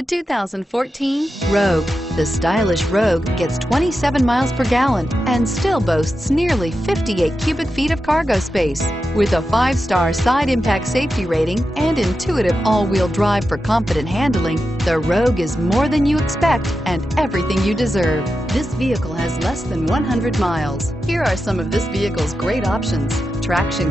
The 2014 Rogue. The stylish Rogue gets 27 miles per gallon and still boasts nearly 58 cubic feet of cargo space. With a five-star side impact safety rating and intuitive all-wheel drive for confident handling, the Rogue is more than you expect and everything you deserve. This vehicle has less than 100 miles. Here are some of this vehicle's great options. Traction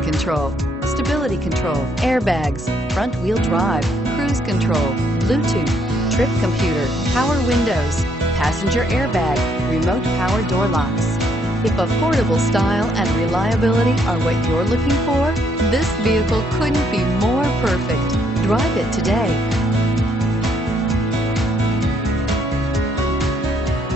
control, stability control, airbags, front wheel drive, cruise control, Bluetooth, trip computer, power windows, passenger airbag, remote power door locks. If affordable style and reliability are what you're looking for, this vehicle couldn't be more perfect. Drive it today.